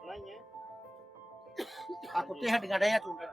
ਆਪਣਾ ਹੀ ਹੈ ਆ ਕੁੱਤੇ ਹੱਡੀਆਂ ਡੇ ਆ ਚੁੰਡੇ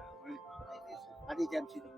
ਆਦੀ ਜੈਮਸੀ ਦੀ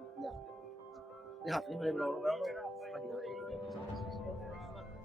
ਇਹ ਹੱਥ ਨਹੀਂ ਮੇਰੇ ਬਲਾਉਣਾ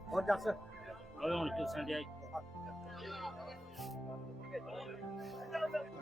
ਹੋਰ ਦੱਸ। ਉਹ ਹੁਣ ਚੂਸਣ ਜਾਈ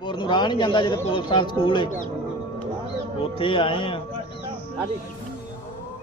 ਹੋਰ ਨੂੰ ਰਾਹ ਨਹੀਂ ਜਾਂਦਾ ਜਿੱਥੇ ਪੁਲਿਸ ਸਕੂਲ ਹੈ ਉੱਥੇ ਆਏ ਆ। ਹਾਂਜੀ।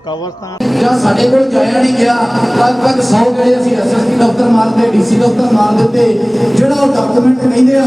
ਕਬਰਸਤਾਨ ਜਾਂ ਸਾਡੇ ਕੋਲ ਜਾਇਆ ਨਹੀਂ ਗਿਆ, ਲਗਭਗ 100 ਗਏ ਅਸੀਂ ਐਸਐਸਪੀ ਦਫ਼ਤਰ ਮਾਰਦੇ ਡੀਸੀ ਦਫ਼ਤਰ ਮਾਰ ਦਿੱਤੇ ਜਿਹੜਾ ਉਹ ਡਾਕੂਮੈਂਟ ਕਹਿੰਦੇ ਆ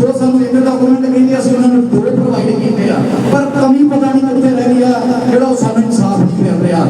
ਜੋ ਸਾਨੂੰ ਇੱਕ ਡਾਕੂਮੈਂਟ ਕਹਿੰਦੇ ਅਸੀਂ ਉਹਨਾਂ ਨੂੰ ਦੋ ਪ੍ਰੋਵਾਈਡ ਕੀਤੇ ਆ। ਪਰ ਕਮੀ ਪਤਾ ਨਹੀਂ ਕਿੱਥੇ ਰਹਿ ਗਈ ਆ, ਜਿਹੜਾ ਉਹ ਸਾਨੂੰ ਇਨਸਾਫ ਨਹੀਂ ਮਿਲ ਰਿਹਾ।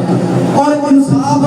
ਔਰ ਇਨਸਾਫ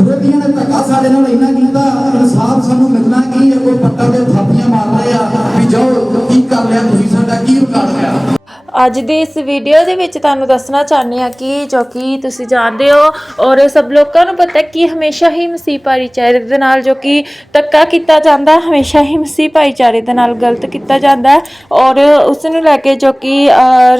ਵਿਰੋਧੀਆਂ ਨੇ ਧੱਕਾ ਸਾਡੇ ਨਾਲ ਇੰਨਾ ਕੀਤਾ, ਇਨਸਾਫ ਸਾਨੂੰ ਮਿਲਣਾ ਕੀ ਹੈ ਕੋਈ ਪੱਟਾ ਤੇ ਥਾਪੀਆਂ ਮਾਰ ਰਹੇ ਆ, ਵੀ ਜਾਓ, ਕੀ ਕਰ ਲਿਆ ਤੁਸੀਂ ਸਾਡਾ, ਕੀ ਵਿਗਾੜ ਲਿਆ? ਅੱਜ ਦੀ ਇਸ ਵੀਡੀਓ ਦੇ ਵਿੱਚ ਤੁਹਾਨੂੰ ਦੱਸਣਾ ਚਾਹੁੰਦੇ ਹਾਂ ਕਿ ਜੋ ਕਿ ਤੁਸੀਂ ਜਾਣਦੇ ਹੋ ਔਰ ਸਭ ਲੋਕਾਂ ਨੂੰ ਪਤਾ ਕਿ ਹਮੇਸ਼ਾ ਹੀ ਮਸੀਹ ਭਾਈਚਾਰੇ ਦੇ ਨਾਲ ਜੋ ਕਿ ਧੱਕਾ ਕੀਤਾ ਜਾਂਦਾ ਹਮੇਸ਼ਾ ਹੀ ਮਸੀਹ ਭਾਈਚਾਰੇ ਦੇ ਨਾਲ ਗਲਤ ਕੀਤਾ ਜਾਂਦਾ ਔਰ ਉਸ ਨੂੰ ਲੈ ਕੇ ਜੋ ਕਿ ਅ,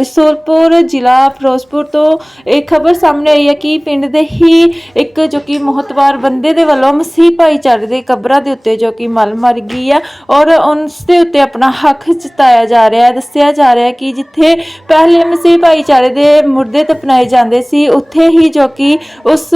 ਰਸੂਲਪੁਰ ਜ਼ਿਲ੍ਹਾ ਫਿਰੋਜ਼ਪੁਰ ਤੋਂ ਇਹ ਖਬਰ ਸਾਹਮਣੇ ਆਈ ਹੈ ਕਿ ਪਿੰਡ ਦੇ ਹੀ ਇੱਕ ਜੋ ਕਿ ਮਹਤਵਾਰ ਬੰਦੇ ਦੇ ਵੱਲੋਂ ਮਸੀਹ ਭਾਈਚਾਰੇ ਦੇ ਕਬਰਾਂ ਦੇ ਉੱਤੇ ਜੋ ਕਿ ਮਲ ਮਰ ਗਈ ਹੈ ਔਰ ਉਸ ਦੇ ਉੱਤੇ ਆਪਣਾ ਹੱਕ ਜਤਾਇਆ ਜਾ ਰਿਹਾ ਹੈ ਦੱਸਿਆ ਜਾ ਰਿਹਾ ਹੈ ਕਿ ਜਿੱਥੇ ਪਹਿਲੇ ਮਸੀਹ ਭਾਈਚਾਰੇ ਦੇ ਮੁਰਦੇ ਦਫਨਾਏ ਜਾਂਦੇ ਸੀ। ਉੱਥੇ ਹੀ ਜੋ ਕਿ ਉਸ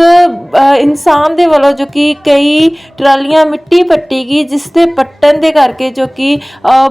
ਇਨਸਾਨ ਦੇ ਵੱਲੋਂ ਜੋ ਕਿ ਕਈ ਟਰਾਲੀਆਂ ਮਿੱਟੀ ਪੱਟੀ ਗਈ, ਜਿਸ ਦੇ ਪੱਟਣ ਦੇ ਕਰਕੇ ਜੋ ਕਿ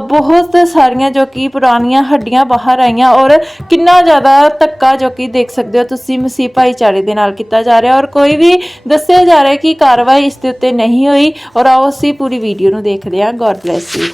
ਬਹੁਤ ਸਾਰੀਆਂ ਜੋ ਕਿ ਪੁਰਾਣੀਆਂ ਹੱਡੀਆਂ ਬਾਹਰ ਆਈਆਂ ਔਰ ਕਿੰਨਾ ਜ਼ਿਆਦਾ ਧੱਕਾ ਜੋ ਕਿ ਦੇਖ ਸਕਦੇ ਹੋ ਤੁਸੀਂ ਮਸੀਹ ਭਾਈਚਾਰੇ ਦੇ ਨਾਲ ਕੀਤਾ ਜਾ ਰਿਹਾ। ਔਰ ਕੋਈ ਵੀ ਦੱਸਿਆ ਜਾ ਰਿਹਾ ਕਿ ਕਾਰਵਾਈ ਇਸ ਦੇ ਉੱਤੇ ਨਹੀਂ ਹੋਈ। ਔਰ ਆਓ ਅਸੀਂ ਪੂਰੀ ਵੀਡੀਓ ਨੂੰ ਦੇਖਦੇ ਹਾਂ। ਗੋਡ ਬlesਸ ਯੂ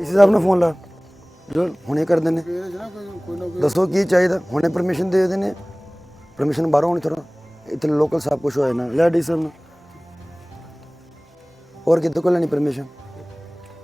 ਇਸੇ ਸਾਹਿਬ ਨੂੰ ਫੋਨ ਲਾ। ਜੋ ਹੁਣੇ ਕਰ ਦਿੰਦੇ। ਦੱਸੋ ਕੀ ਚਾਹੀਦਾ? ਹੁਣੇ ਪਰਮਿਸ਼ਨ ਦੇ ਦੇਣੇ ਪਰਮਿਸ਼ਨ ਬਾਹਰੋਂ ਹੋਣੀ ਥੋੜਾ ਇੱਥੇ ਲੋਕਲ ਸਭ ਕੁਝ ਹੋਇਆ ਨਾ ਲੈ ਡੀ ਸਾਹਿਬ ਨੂੰ। ਹੋਰ ਕਿਤੇ ਕੋਲ ਲੈਣੀ ਪਰਮਿਸ਼ਨ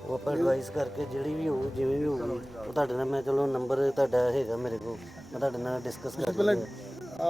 ਉਹ ਆਪਾਂ ਐਡਵਾਈਸ ਕਰਕੇ ਜਿਹੜੀ ਵੀ ਹੋਊ ਜਿਵੇਂ ਵੀ ਹੋਊਗੀ ਉਹ ਤੁਹਾਡੇ ਨਾਲ ਮੈਂ ਚਲੋ ਨੰਬਰ ਤੁਹਾਡਾ ਹੈਗਾ ਮੇਰੇ ਕੋਲ। ਮੈਂ ਤੁਹਾਡੇ ਨਾਲ ਡਿਸਕਸ ਕਰ ਲਵਾਂਗਾ।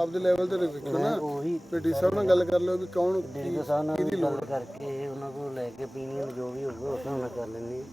ਆਪਦੇ ਲੈਵਲ ਤੇ ਵੇਖੋ ਨਾ। ਉਹੀ ਪੀਟੀ ਸਾਹਿਬ ਨਾਲ ਗੱਲ ਕਰ ਲਿਓ ਵੀ ਕੌਣ ਡੀਡੀਓ ਸਾਹਿਬ ਨਾਲ ਗੱਲ ਕਰਕੇ ਉਹਨਾਂ ਕੋਲ ਲੈ ਕੇ opinion ਜੋ ਵੀ ਹੋਊਗਾ ਉਸ ਨਾਲ ਕਰ ਲੈਣੀ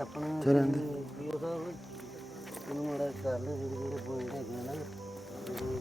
ਆਪਣਾ ਡੀਡੀਓ ਸਾਹਿਬ ਇਹਨੂੰ ਮਾੜਾ ਕਰ ਲਓ ਜਿਹੜੇ ਜਿਹੜੇ ਪੁਆਇੰਟ ਹੈਗੇ ਨਾ ਜਿਹੜੇ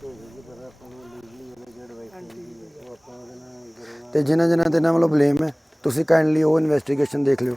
ਤੇ ਜੀ ਪਰ ਆਪਾਂ ਨੂੰ ਲੀਗਲੀ ਉਹਨੇ ਜਿਹੜਾ ਐਡਵਾਈਸ ਚਾਹੀਦੀ ਹੈ ਉਹ ਆਪਾਂ ਉਹਦੇ ਨਾਲ ਜ਼ਰੂਰ ਤੇ ਜਿਨ੍ਹਾਂ ਜਿਨ੍ਹਾਂ ਤੇ ਇਹਨਾਂ ਵੱਲੋਂ ਬਲੇਮ ਹੈ ਤੁਸੀਂ ਕਾਈਂਡਲੀ ਉਹ ਇਨਵੈਸਟੀਗੇਸ਼ਨ ਦੇਖ ਲਿਓ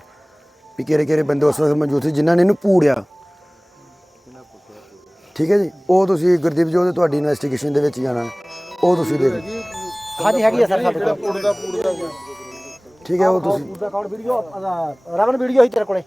ਵੀ ਕਿਹੜੇ ਕਿਹੜੇ ਬੰਦੇ ਉਸ ਵਕਤ ਮੌਜੂਦ ਸੀ ਜਿਨ੍ਹਾਂ ਨੇ ਇਹਨੂੰ ਪੂੜਿਆ। ਠੀਕ ਹੈ ਜੀ? ਉਹ ਤੁਸੀਂ ਗੁਰਦੀਪ ਜੀ ਉਹਦੇ ਤੁਹਾਡੀ ਇਨਵੈਸਟੀਗੇਸ਼ਨ ਦੇ ਵਿੱਚ ਜਾਣਾ ਉਹ ਤੁਸੀਂ ਦੇਖ ਲਓ। ਹਾਂਜੀ ਹੈਗੀ ਆ ਸਰ ਸਾਡੇ ਕੋਲ। ਪੁੱਟਦਾ ਪੁੱਟਦਾ ਕੋਈ। ਠੀਕ ਹੈ ਉਹ ਤੁਸੀਂ ਉਹਦਾ ਅਕਾਊਂਟ ਵੀਡੀਓ ਰਵਨ ਵੀਡੀਓ ਹੀ ਤੇਰੇ ਕੋਲੇ।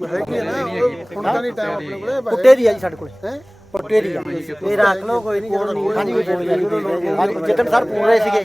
ਹੈਗੀ ਹੈ ਨਾ ਉਹ ਹੁਣ ਤਾਂ ਨਹੀਂ ਟਾਈਮ ਆਪਣੇ ਕੋਲੇ ਪੁੱਟੇ ਦੀ ਆ ਜੀ ਸਾਡੇ ਕੋਲੇ। ਹੈ? ਪੁੱਟੇ ਦੀ ਆ। ਇਹ ਰੱਖ ਲਓ ਕੋਈ ਨਹੀਂ ਹਾਂਜੀ ਕੋਈ ਨਹੀਂ ਹਾਂਜੀ ਜਿੱਦਣ ਸਰ ਪੂਰ ਰਹੇ ਸੀਗੇ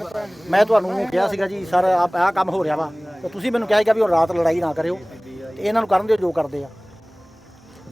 ਮੈਂ ਤੁਹਾਨੂੰ ਕਿਹਾ ਸੀਗਾ ਜੀ ਸਰ ਆਹ ਕੰਮ ਹੋ ਰਿਹਾ ਵਾ। ਤੇ ਤੁਸੀਂ ਮੈਨੂੰ ਕਿਹਾ ਸੀਗਾ ਵੀ ਉਹ ਰਾਤ ਲੜਾਈ ਨਾ ਕਰਿਓ। ਤੇ ਇਹਨਾਂ ਨੂੰ ਕਰਨ ਦਿਓ ਜੋ ਕਰਦੇ ਆ।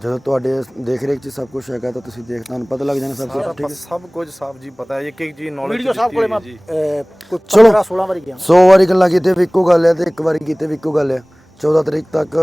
ਜਦੋਂ ਤੁਹਾਡੇ ਦੇਖ ਰੇਖ 'ਚ ਸਭ ਕੁਝ ਹੈਗਾ ਤਾਂ ਤੁਸੀਂ ਦੇਖ ਤੁਹਾਨੂੰ ਪਤਾ ਲੱਗ ਜਾਣਾ ਸਭ ਕੁਝ ਠੀਕ ਹੈ? ਸਭ ਕੁਝ ਸਾਹਿਬ ਜੀ ਪਤਾ ਹੈ ਇੱਕ ਇੱਕ ਚੀਜ਼ ਨੌਲੇਜ ਵੀਡੀਓ ਸਾਹਿਬ ਕੋਲੇ ਮੈਂ ਚਲੋ। 15 16 ਵਾਰੀ ਗਿਆ 100 ਵਾਰੀ ਗੱਲਾਂ ਕੀਤੇ ਵੀ ਇੱਕੋ ਗੱਲ ਹੈ ਤੇ ਇੱਕ ਵਾਰੀ ਕੀਤੇ ਵੀ ਇੱਕੋ ਗੱਲ ਹੈ। 14 ਤਰੀਕ ਤੱਕ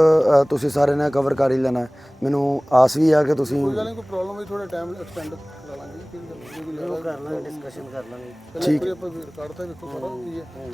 ਤੁਸੀਂ ਸਾਰੇ ਨੇ ਕਵਰ ਕਰ ਹੀ ਲੈਣਾ। ਮੈਨੂੰ ਆਸ ਵੀ ਆ ਕਿ ਤੁਸੀਂ ਕੋਈ ਗੱਲ ਨਹੀਂ ਕੋਈ ਪ੍ਰੋਬਲਮ ਹੋਈ ਥੋੜਾ ਟਾਈਮ ਐਕਸਟੈਂਡ ਕਰਾ ਲਾਂਗੇ ਉਹ ਕਰ ਲਾਂਗੇ ਡਿਸਕਸ਼ਨ ਕਰ ਲਾਂਗੇ। ਵਾਰੀ ਆਪਾਂ ਰਿਕਾਰਡ ਤਾਂ ਵੇਖੋ ਸਾਰਾ ਕੀ ਹੈ।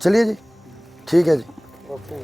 ਚਲਿਏ ਜੀ। ਠੀਕ ਹੈ ਜੀ। ਓਕੇ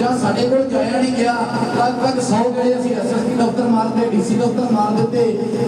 ਜਾਂ ਸਾਡੇ ਕੋਲ ਜਾਇਆ ਨਹੀਂ ਗਿਆ, ਲਗਭਗ 100 ਗਏ ਅਸੀਂ ਐਸਐਸਪੀ ਦਫ਼ਤਰ ਮਾਰਦੇ ਡੀਸੀ ਦਫ਼ਤਰ ਮਾਰ ਦਿੱਤੇ।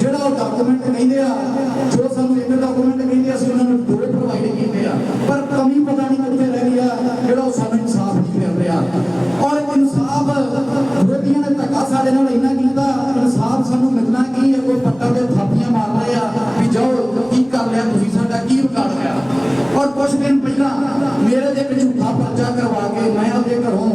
ਜਿਹੜਾ ਉਹ ਡਾਕੂਮੈਂਟ ਕਹਿੰਦੇ ਆ ਜੋ ਸਾਨੂੰ ਇੱਕ ਡਾਕੂਮੈਂਟ ਕਹਿੰਦੇ ਅਸੀਂ ਉਹਨਾਂ ਨੂੰ ਦੋ ਪ੍ਰੋਵਾਈਡ ਕੀਤੇ ਆ। ਪਰ ਕਮੀ ਪਤਾ ਨਹੀਂ ਕਿੱਥੇ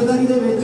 ਰਿਸ਼ਤੇਦਾਰੀ ਦੇ ਵਿੱਚ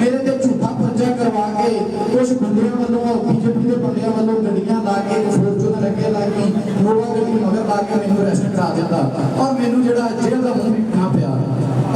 ਮੇਰੇ ਤੇ ਝੂਠਾ ਪਰਚਾ ਕਰਵਾ ਕੇ ਕੁਝ ਬੰਦਿਆਂ ਵੱਲੋਂ, ਬੀਜੇਪੀ ਦੇ ਬੰਦਿਆਂ ਵੱਲੋਂ ਗੱਡੀਆਂ ਲਾ ਕੇ ਫੋਰਚੂਨਰ ਅੱਗੇ ਲਾ ਕੇ ਨੋਵਾ ਗੱਡੀ ਮਗਰ ਲਾ ਕੇ ਮੈਨੂੰ ਅਰੈਸਟ ਕਰਾ ਦਿੱਤਾ। ਔਰ ਮੈਨੂੰ ਜਿਹੜਾ ਜੇਲ੍ਹ ਦਾ ਮੂੰਹ ਵੇਖਣਾ ਪਿਆ,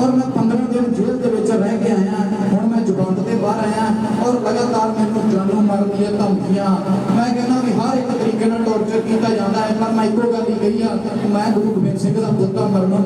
ਔਰ ਮੈਂ 15 ਦਿਨ ਜੇਲ੍ਹ ਦੇ ਵਿੱਚ ਰਹਿ ਕੇ ਆਇਆ, ਹੁਣ ਮੈਂ ਜ਼ੁਬਾਨ ਤੇ ਬਾਹਰ ਆਇਆ, ਔਰ ਲਗਾਤਾਰ ਮੈਨੂੰ ਜਾਨੋਂ ਮਾਰਨ ਦੀਆਂ ਧਮਕੀਆਂ। ਮੈਂ ਕਹਿੰਦਾ ਵੀ ਹਰ ਇੱਕ ਤਰੀਕੇ ਨਾਲ ਟੌਰਚਰ ਕੀਤਾ ਜਾਂਦਾ ਹੈ, ਪਰ ਮੈਂ ਇੱਕੋ ਗੱਲ ਹੀ ਕਹੀ ਆ, ਮੈਂ ਗੁਰੂ ਗੋਬਿੰਦ ਸਿੰਘ ਦਾ ਪੁੱਤਾਂ ਮਰਨ,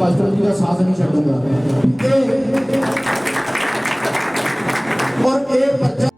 ਪਾਸਟਰ ਜੀ ਦਾ ਸਾਥ ਨਹੀਂ ਛੱਡੂੰਗਾ। ਇਹ ਔਰ ਇਹ ਬੱਚਾ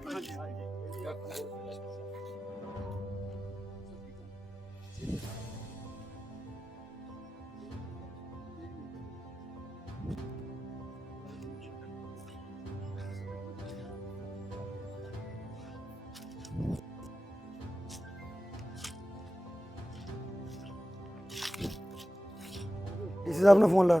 ਇਸ ਸਾਹਿਬ ਨੂੰ ਫੋਨ ਲਾ।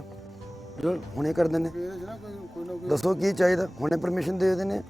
ਜੋ ਹੁਣੇ ਕਰ ਦਿੰਦੇ ਫੇਰ ਦੱਸੋ ਕੀ ਚਾਹੀਦਾ? ਹੁਣੇ ਪਰਮਿਸ਼ਨ ਦੇ ਦੇਣੇ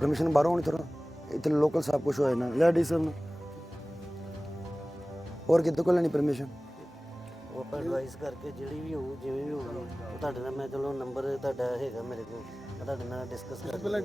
ਪਰਮਿਸ਼ਨ ਬਾਹਰੋਂ ਹੋਣੀ ਥੋੜਾ ਇੱਥੇ ਲੋਕਲ ਸਭ ਕੁਝ ਹੋਇਆ ਨਾ। ਲੈ ਡੀ ਸਾਹਿਬ ਨੂੰ। ਹੋਰ ਕਿੱਥੇ ਕੋਲ ਲੈਣੀ ਪਰਮਿਸ਼ਨ ਉਹ ਆਪਾਂ ਐਡਵਾਈਸ ਕਰਕੇ ਜਿਹੜੀ ਵੀ ਹੋਊ ਜਿਵੇਂ ਵੀ ਹੋਊ ਤੁਹਾਡੇ ਨਾਲ ਮੈਂ ਚਲੋ ਨੰਬਰ ਤੁਹਾਡਾ ਹੈਗਾ ਮੇਰੇ ਕੋਲ। ਮੈਂ ਤੁਹਾਡੇ ਨਾਲ ਡਿਸਕਸ ਕਰ ਪਹਿਲਾਂ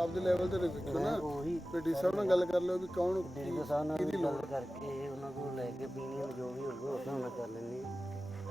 ਆਪਦੇ ਲੈਵਲ ਤੇ ਵੇਖੋ ਨਾ। ਉਹੀ ਫਿਰ ਡੀ ਸਾਹਿਬ ਨਾਲ ਗੱਲ ਕਰ ਲਿਓ ਵੀ ਕੌਣ ਡੀਡੀਓ ਸਾਹਿਬ ਨਾਲ ਗੱਲ ਕਰਕੇ ਉਹਨਾਂ ਕੋਲ ਲੈ ਕੇ opinion ਜੋ ਵੀ ਹੋਊਗਾ ਉਸ ਨਾਲ ਕਰ ਲੈਣੀ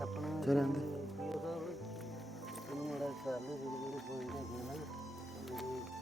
ਆਪਣਾ ਡੀਡੀਓ ਸਾਹਿਬ ਉਹਨੂੰ ਮਾੜਾ ਕਰ ਲਓ ਜਿਹੜੇ ਜਿਹੜੇ ਪੁਆਇੰਟ ਹੈਗੇ ਨਾ। ਜਿਹੜੇ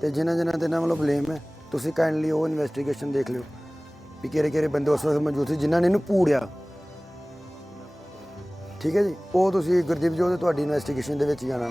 ਤੇ ਜਿਨ੍ਹਾਂ ਜਿਨ੍ਹਾਂ ਤੇ ਨਾ ਵੱਲੋਂ ਬਲੇਮ ਹੈ ਤੁਸੀਂ ਕਾਈਂਡਲੀ ਉਹ ਇਨਵੈਸਟੀਗੇਸ਼ਨ ਦੇਖ ਲਿਓ ਵੀ ਕਿਹੜੇ ਕਿਹੜੇ ਬੰਦੇ ਉਸ ਵਕਤ ਮੌਜੂਦ ਸੀ ਜਿਨ੍ਹਾਂ ਨੇ ਇਹਨੂੰ ਪੂੜਿਆ। ਠੀਕ ਹੈ ਜੀ? ਉਹ ਤੁਸੀਂ ਗੁਰਦੀਪ ਜੀ ਉਹਦੇ ਤੁਹਾਡੀ ਇਨਵੈਸਟੀਗੇਸ਼ਨ ਦੇ ਵਿੱਚ ਜਾਣਾ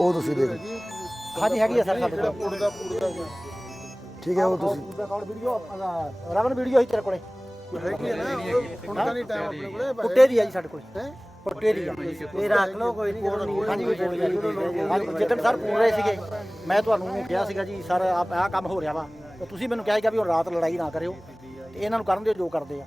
ਉਹ ਤੁਸੀਂ ਦੇਖ ਲਓ। ਹਾਂਜੀ ਹੈਗੀ ਆ ਸਰ ਸਾਡੇ ਕੋਲ। ਪੁੱਟਦਾ ਪੁੱਟਦਾ ਠੀਕ ਹੈ ਉਹ ਤੁਸੀਂ। Record video? ਰਵਨ ਵੀਡੀਓ ਹੀ ਤੇਰੇ ਕੋਲੇ। ਹੈਗੀ ਹੈ ਨਾ ਹੁਣ ਤਾਂ ਨਹੀਂ ਟਾਈਮ ਆਪਣੇ ਕੋਲੇ ਪੁੱਟੇ ਦੀ ਆ ਜੀ ਸਾਡੇ ਕੋਲ। ਹੈ? ਪੁੱਟੇ ਦੀ ਆ। ਇਹ ਰੱਖ ਲਓ ਕੋਈ ਨਹੀਂ ਜਦੋਂ ਹਾਂਜੀ ਕੋਈ ਨਹੀਂ ਹਾਂਜੀ ਜਿੱਦਣ ਸਰ ਪੂਰ ਰਹੇ ਸੀਗੇ ਮੈਂ ਤੁਹਾਨੂੰ ਕਿਹਾ ਸੀਗਾ ਜੀ ਸਰ ਆਪ ਆਹ ਕੰਮ ਹੋ ਰਿਹਾ ਵਾ। ਤੇ ਤੁਸੀਂ ਮੈਨੂੰ ਕਿਹਾ ਸੀਗਾ ਵੀ ਹੁਣ ਰਾਤ ਲੜਾਈ ਨਾ ਕਰਿਓ ਤੇ ਇਹਨਾਂ ਨੂੰ ਕਰਨ ਦਿਓ ਜੋ ਕਰਦੇ ਆ।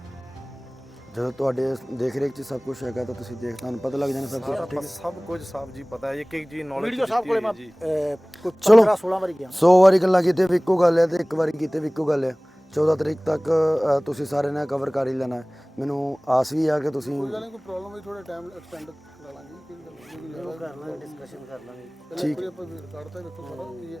ਜਦੋਂ ਤੁਹਾਡੇ ਦੇਖ ਰੇਖ 'ਚ ਸਭ ਕੁਝ ਹੈਗਾ ਤਾਂ ਤੁਸੀਂ ਦੇਖ ਤੁਹਾਨੂੰ ਪਤਾ ਲੱਗ ਜਾਣਾ ਸਭ ਕੁਝ ਠੀਕ ਹੈ? ਸਭ ਕੁਝ ਸਾਹਿਬ ਜੀ ਪਤਾ ਹੈ ਇੱਕ ਇੱਕ ਜੀ ਨੌਲੇਜ ਵੀਡੀਓ ਸਾਹਿਬ ਕੋਲੇ ਮੈਂ ਅਹ, ਕੋਈ ਚਲੋ। 15 16 ਵਾਰੀ ਗਿਆ। 100 ਵਾਰੀ ਗੱਲਾਂ ਕੀਤੇ ਵੀ ਇੱਕੋ ਗੱਲ ਹੈ ਤੇ ਇੱਕ ਵਾਰੀ ਕੀਤੇ ਵੀ ਇੱਕੋ ਗੱਲ ਹੈ। 14 ਤਰੀਕ ਤੱਕ ਅ, ਤੁਸੀਂ ਸਾਰੇ ਨੇ ਕਵਰ ਕਰ ਹੀ ਲੈਣਾ ਹੈ। ਮੈਨੂੰ ਆਸ ਵੀ ਆ ਕਿ ਤੁਸੀਂ ਕੋਈ ਗੱਲ ਨਹੀਂ ਕੋਈ ਪ੍ਰੋਬਲਮ ਹੋਈ ਥੋੜਾ ਟਾਈਮ ਐਕਸਟੈਂਡ ਕਰਾ ਲਾਂਗੇ। ਕੋਈ ਗੱਲ ਨਹੀਂ ਕੋਈ ਲੈਵਲ ਕਰ ਲਾਂਗੇ ਡਿਸਕਸ਼ਨ ਕਰ ਲਾਂਗੇ। ਠੀਕ। ਹੈ ਆਪਾਂ ਰਿਕਾਰਡ ਤਾਂ ਵੇਖੋ ਸਾਰਾ ਕੀ ਹੈ।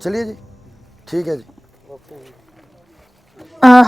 ਚਲਿਏ ਜੀ। ਠੀਕ ਹੈ ਜੀ। ਓਕੇ ਜੀ।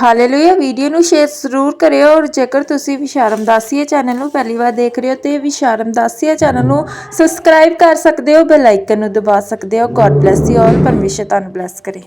ਹਾਲੇਲੂਇਆ ਵੀਡੀਓ ਨੂੰ ਸ਼ੇਅਰ ਜ਼ਰੂਰ ਕਰਿਓ ਔਰ ਜੇਕਰ ਤੁਸੀਂ ਵਿਸ਼ਾਰਮ ਦਾਸੀਆ ਚੈਨਲ ਨੂੰ ਪਹਿਲੀ ਵਾਰ ਦੇਖ ਰਹੇ ਹੋ ਤੇ ਵਿਸ਼ਾਰਮ ਦਾਸੀਆ ਚੈਨਲ ਨੂੰ ਸਬਸਕ੍ਰਾਈਬ ਕਰ ਸਕਦੇ ਹੋ ਬੈਲ ਆਈਕਨ ਨੂੰ ਦਬਾ ਸਕਦੇ ਹੋ। ਗੋਡ ਬlesਸ ਯੂ ਆਲ ਪਰਮੇਸ਼ਰ ਤੁਹਾਨੂੰ ਬlesਸ ਕਰੇ।